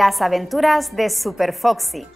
Las aventuras de Super Foxy.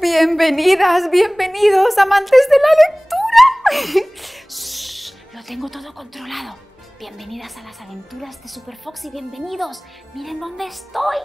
Bienvenidas, bienvenidos, amantes de la lectura. Shh, lo tengo todo controlado. Bienvenidas a las aventuras de Super Foxy, bienvenidos. Miren dónde estoy.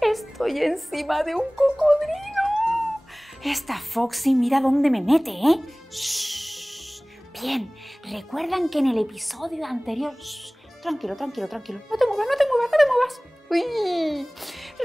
Estoy encima de un cocodrilo. Esta Foxy mira dónde me mete, ¿eh? Shh. Bien, recuerdan que en el episodio anterior... Shh, tranquilo, tranquilo, tranquilo. No te muevas, no te muevas, no te muevas. Uy.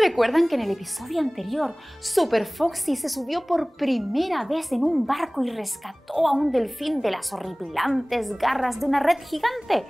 ¿Recuerdan que en el episodio anterior Super Foxy se subió por primera vez en un barco y rescató a un delfín de las horripilantes garras de una red gigante?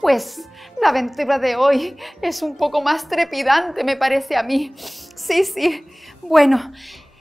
Pues la aventura de hoy es un poco más trepidante, me parece a mí. Sí, sí. Bueno,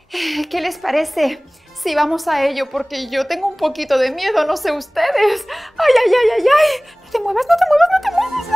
¿qué les parece si vamos a ello? Porque yo tengo un poquito de miedo, no sé ustedes. ¡Ay, ay, ay, ay, ay! No te muevas, no te muevas, no te muevas.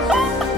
¡Ah!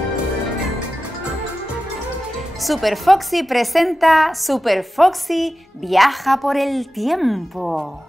Super Foxy presenta Super Foxy viaja por el tiempo.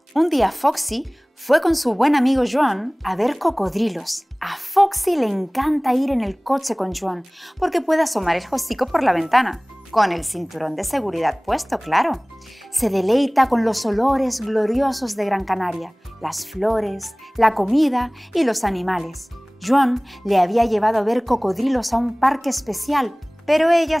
Un día Foxy fue con su buen amigo Joan a ver cocodrilos. A Foxy le encanta ir en el coche con Joan porque puede asomar el hocico por la ventana, con el cinturón de seguridad puesto, claro. Se deleita con los olores gloriosos de Gran Canaria, las flores, la comida y los animales. Joan le había llevado a ver cocodrilos a un parque especial, pero ella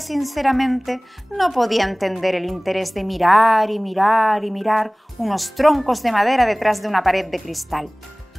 sinceramente no podía entender el interés de mirar y mirar y mirar unos troncos de madera detrás de una pared de cristal.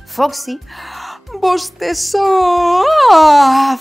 Foxy bostezó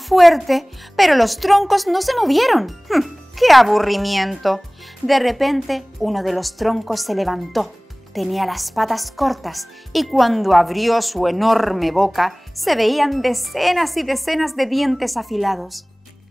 fuerte, pero los troncos no se movieron. ¡Hm! ¡Qué aburrimiento! De repente, uno de los troncos se levantó Tenía las patas cortas y cuando abrió su enorme boca se veían decenas y decenas de dientes afilados.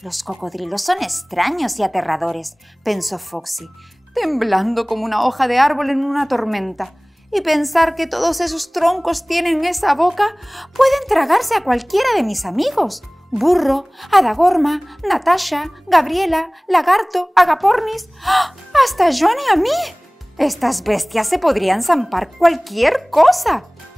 Los cocodrilos son extraños y aterradores, pensó Foxy, temblando como una hoja de árbol en una tormenta. Y pensar que todos esos troncos tienen esa boca, pueden tragarse a cualquiera de mis amigos. Burro, Adagorma, Natasha, Gabriela, Lagarto, Agapornis, ¡ah! hasta Joan y a mí. Estas bestias se podrían zampar cualquier cosa.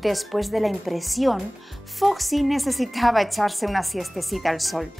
Después de la impresión, Foxy necesitaba echarse una siestecita al sol.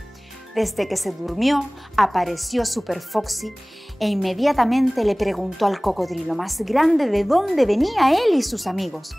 Desde que se durmió, apareció Super Foxy e inmediatamente le preguntó al cocodrilo más grande de dónde venía él y sus amigos.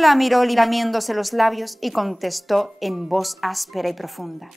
La miró lamiéndose los labios y contestó en voz áspera y profunda.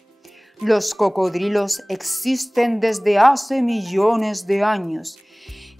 Los cocodrilos existen desde hace millones de años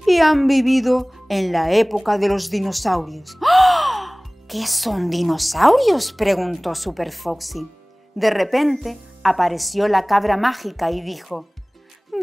y han vivido en la época de los dinosaurios. ¿Qué son dinosaurios? preguntó Super Foxy. De repente apareció la cabra mágica y dijo,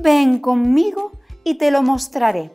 ven conmigo y te lo mostraré.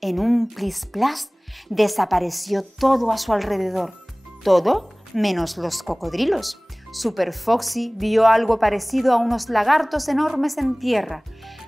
En un plis-plas desapareció todo a su alrededor, todo menos los cocodrilos. Super Foxy vio algo parecido a unos lagartos enormes en tierra,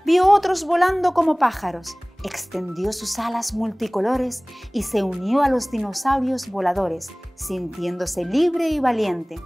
vio otros volando como pájaros extendió sus alas multicolores y se unió a los dinosaurios voladores, sintiéndose libre y valiente.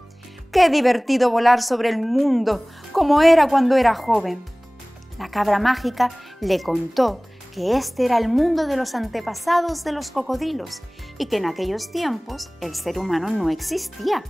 ¡Qué divertido volar sobre el mundo, como era cuando era joven! La cabra mágica le contó que este era el mundo de los antepasados de los cocodrilos y que en aquellos tiempos el ser humano no existía.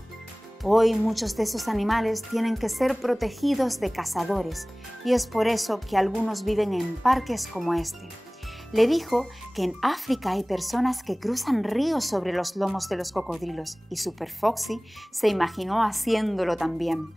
Hoy muchos de esos animales tienen que ser protegidos de cazadores y es por eso que algunos viven en parques como este le dijo que en África hay personas que cruzan ríos sobre los lomos de los cocodrilos y Super Foxy se imaginó haciéndolo también.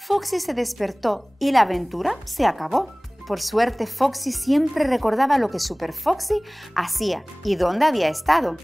Foxy se despertó y la aventura se acabó. Por suerte, Foxy siempre recordaba lo que Super Foxy hacía y dónde había estado.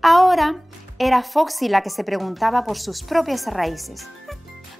Ahora era Foxy la que se preguntaba por sus propias raíces.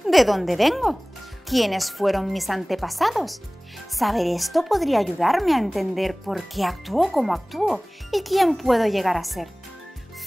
¿De dónde vengo? ¿Quiénes fueron mis antepasados? Saber esto podría ayudarme a entender por qué actúo como actúo y quién puedo llegar a ser.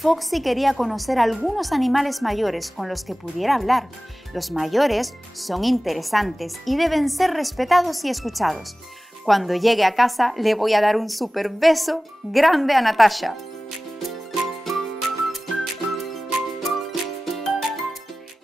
Foxy quería conocer algunos animales mayores con los que pudiera hablar. Los mayores son interesantes y deben ser respetados y escuchados. Cuando llegue a casa le voy a dar un super beso grande a Natasha.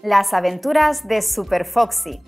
Las aventuras de Super Foxy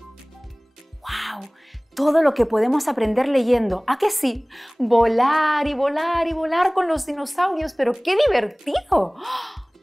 todo lo que podemos aprender leyendo. ¿A que sí? Volar y volar y volar con los dinosaurios, pero qué divertido.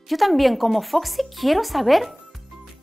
Yo también como Foxy quiero saber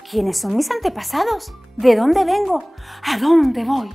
quiénes son mis antepasados, de dónde vengo, a dónde voy.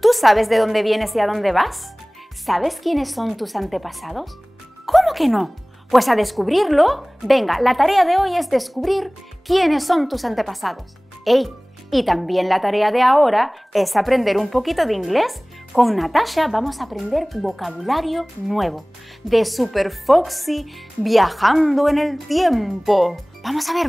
¿Tú sabes de dónde vienes y a dónde vas? ¿Sabes quiénes son tus antepasados? ¿Cómo que no? Pues a descubrirlo. Venga, la tarea de hoy es descubrir quiénes son tus antepasados. ¡Ey! Y también la tarea de ahora es aprender un poquito de inglés. Con Natasha vamos a aprender vocabulario nuevo, de Super Foxy viajando en el tiempo. Vamos a ver,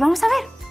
vamos a ver.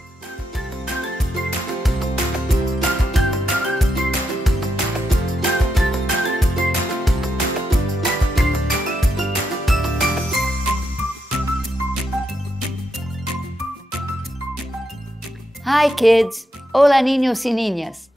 Hi kids, hola niños y niñas.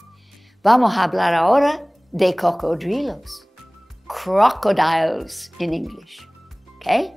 Vamos a hablar ahora de cocodrilos. Crocodiles in English. ¿Ok?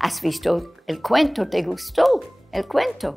¿Has visto el cuento? ¿Te gustó el cuento?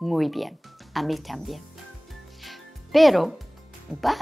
Muy bien, a mí también. Pero, but,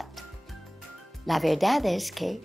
la verdad es que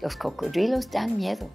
los cocodrilos dan miedo.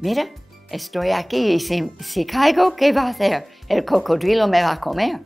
Mira, estoy aquí y si, si caigo, ¿qué va a hacer? El cocodrilo me va a comer.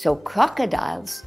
So crocodiles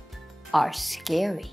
are scary.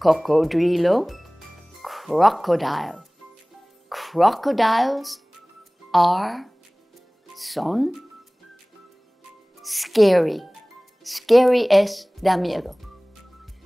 Cocodrilo, crocodile. Crocodiles are, son, scary. Scary es da miedo.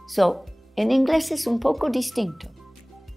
So, en inglés es un poco distinto.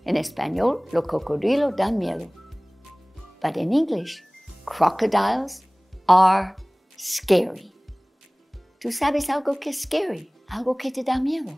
En español, lo cocodrilos da miedo. But in English, crocodiles are scary. ¿Tú sabes algo que es scary? Algo que te da miedo.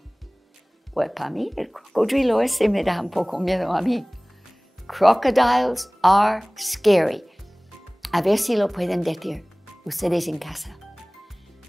Pues para mí el cocodrilo ese me da un poco miedo a mí. Crocodiles are scary. A ver si lo pueden decir ustedes en casa.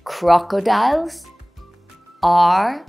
Crocodiles are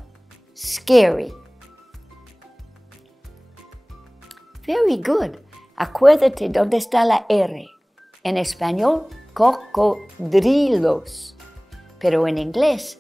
scary. Very good. Acuérdate dónde está la R. En español, cocodrilos pero en inglés,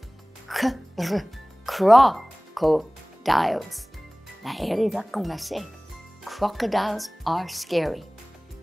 crocodiles. La R con la C. Crocodiles are scary.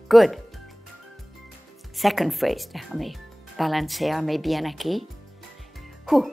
Good. Second phrase, déjame balancearme bien aquí. Uh,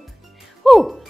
uh.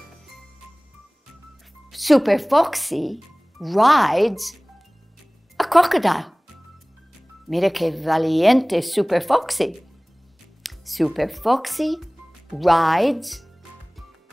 Super Foxy rides a crocodile. Mira qué valiente Super Foxy. Super Foxy rides,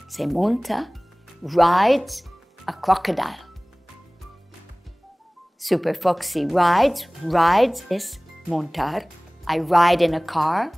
se monta, rides a crocodile. Super Foxy rides, rides es montar. I ride in a car,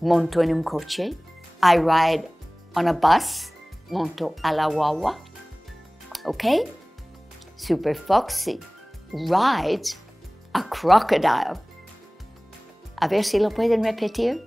monto en un coche. I ride on a bus, monto a la guagua. Okay? Super Foxy rides a crocodile. A ver si lo pueden repetir.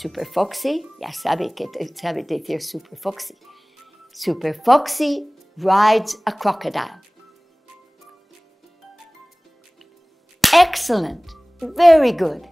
Super Foxy, ya sabe que sabe decir Super Foxy. Super Foxy rides a crocodile. Excellent. Very good.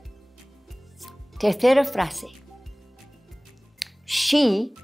Tercera frase. She,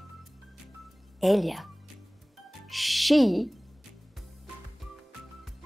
ella, she,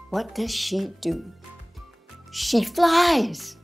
what does she do? She flies.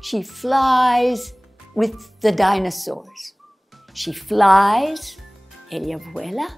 She flies with the dinosaurs. She flies, ella vuela,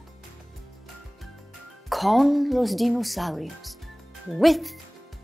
con los dinosaurios, with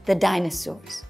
the dinosaurs.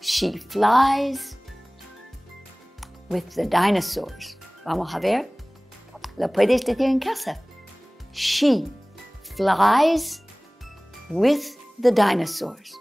She flies with the dinosaurs. Vamos a ver. Lo puedes decir en casa. She flies with the dinosaurs.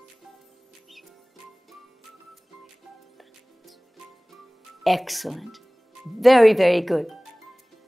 Excellent. Very, very good.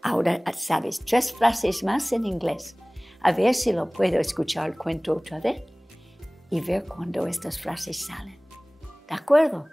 Ahora sabes tres frases más en inglés. A ver si lo puedo escuchar el cuento otra vez y ver cuándo estas frases salen. ¿De acuerdo?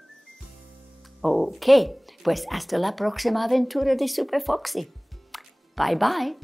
Ok, pues hasta la próxima aventura de Super Foxy. Bye bye.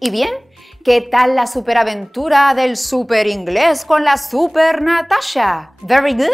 ¿Y bien? ¿Qué tal la superaventura del super inglés con la super Natasha? ¿Very good?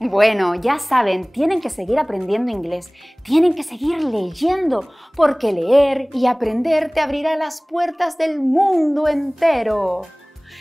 Bueno, ya saben, tienen que seguir aprendiendo inglés, tienen que seguir leyendo, porque leer y aprender te abrirá las puertas del mundo entero.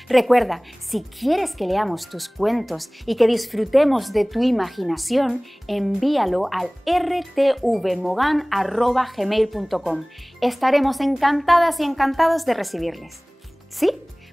Recuerda, si quieres que leamos tus cuentos y que disfrutemos de tu imaginación, envíalo al rtvmogan.gmail.com. Estaremos encantadas y encantados de recibirles. ¿Sí?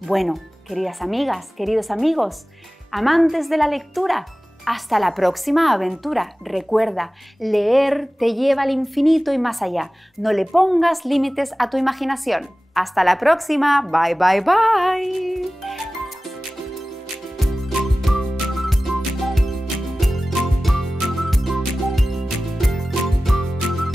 Bueno, queridas amigas, queridos amigos, amantes de la lectura, hasta la próxima aventura. Recuerda, leer te lleva al infinito y más allá. No le pongas límites a tu imaginación. Hasta la próxima. Bye, bye, bye.